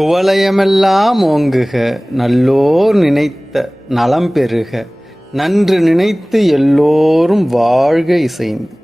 குவலயமெல்லாம் ஓங்குக நல்லோர் நினைத்த நலம் பெறுக. நன்று நினைத்து எல்லோரும் வாழ்க இசைந்து.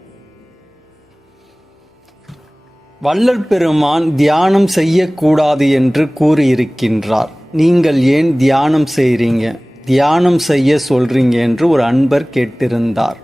வள்ளல் பெருமான் தியானம் செய்யக்கூடாது என்று கூறியிருக்கின்றார். நீங்கள் ஏன் தியானம் செய்கிறீங்க தியானம் செய்ய சொல்றீங்க என்று ஒரு அன்பர் கேட்டிருந்தார்.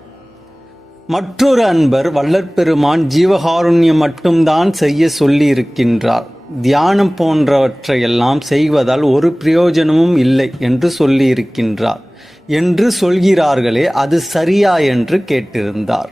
மற்றொரு அன்பர் வள்ளற்பெருமான் ஜீவகாருண்யம் மட்டும்தான் செய்ய சொல்லி இருக்கின்றார் தியானம் போன்றவற்றையெல்லாம் செய்வதால் ஒரு பிரயோஜனமும் இல்லை என்று சொல்லியிருக்கின்றார். என்று சொல்கிறார்களே அது சரியா என்று கேட்டிருந்தார்.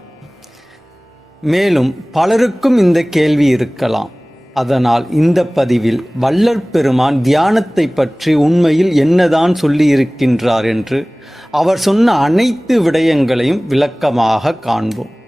மேலும் பலருக்கும் இந்த கேள்வி இருக்கலாம். அதனால் இந்த பதிவில் வல்லற் பெருமான் தியானத்தை பற்றி உண்மையில் என்னதான் சொல்லி இருக்கின்றார் என்று அவர் சொன்ன அனைத்து விடயங்களையும் விளக்கமாக காண்போம்.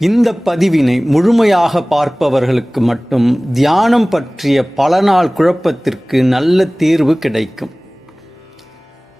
இந்த பதிவினை முழுமையாக பார்ப்பவர்களுக்கு மட்டும் தியானம் பற்றிய பல நாள் குழப்பத்திற்கு நல்ல தீர்வு கிடைக்கும்.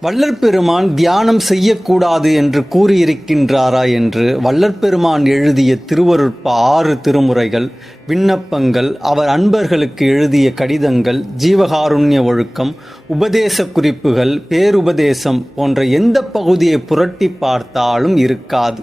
வல்லற்பெருமான் தியானம் செய்யக்கூடாது என்று கூறியிருக்கின்றாரா என்று வல்லற்பெருமான் எழுதிய திருவருட்ப ஆறு திருமுறைகள் விண்ணப்பங்கள் அவர் அன்பர்களுக்கு எழுதிய கடிதங்கள் ஜீவகாருண்ய ஒழுக்கம் உபதேச குறிப்புகள் பேருபதேசம் போன்ற எந்த பகுதியை புரட்டி பார்த்தாலும் இருக்காது.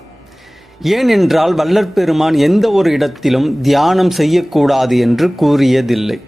ஏனென்றால் வல்லற்பெருமான் எந்த ஒரு இடத்திலும் தியானம் செய்யக்கூடாது என்று கூறியதில்லை.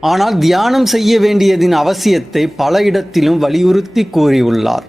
ஆனால் தியானம் செய்ய வேண்டியதின் அவசியத்தை பல இடத்திலும் வலியுறுத்தி கூறியுள்ளார்.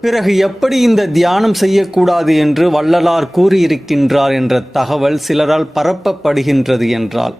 பிறகு எப்படி இந்த தியானம் செய்யக்கூடாது என்று வள்ளலார் கூறியிருக்கின்றார் என்ற தகவல் சிலரால் பரப்பப்படுகின்றது என்றால்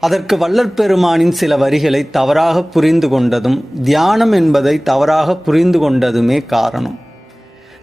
அதற்கு வள்ளற்பெருமானின் சில வரிகளை தவறாக புரிந்து கொண்டதும் தியானம் என்பதை தவறாக புரிந்து கொண்டதுமே காரணம்.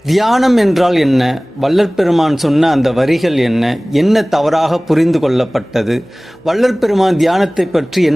தியானம் என்றால் என்ன? வள்ளற் பெருமான் சொன்ன அந்த வரிகள் என்ன? என்ன தவறாக புரிந்து கொள்ளப்பட்டது? வள்ளற் பெருமான் தியானத்தை பற்றி என்ன